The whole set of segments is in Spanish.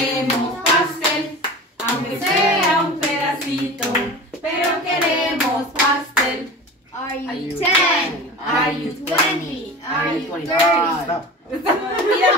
queremos pastel, aunque sea un pedacito, pero queremos pastel. Are you, Are 10? Are you 20? Are you 30? Te pido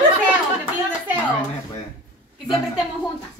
deseo, te pido deseo. Que siempre estemos juntas.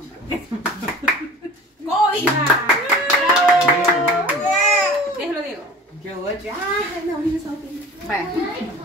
¡Cobija! ¡Bravo! Déjalo, Diego. Yo, ya, no, Bueno.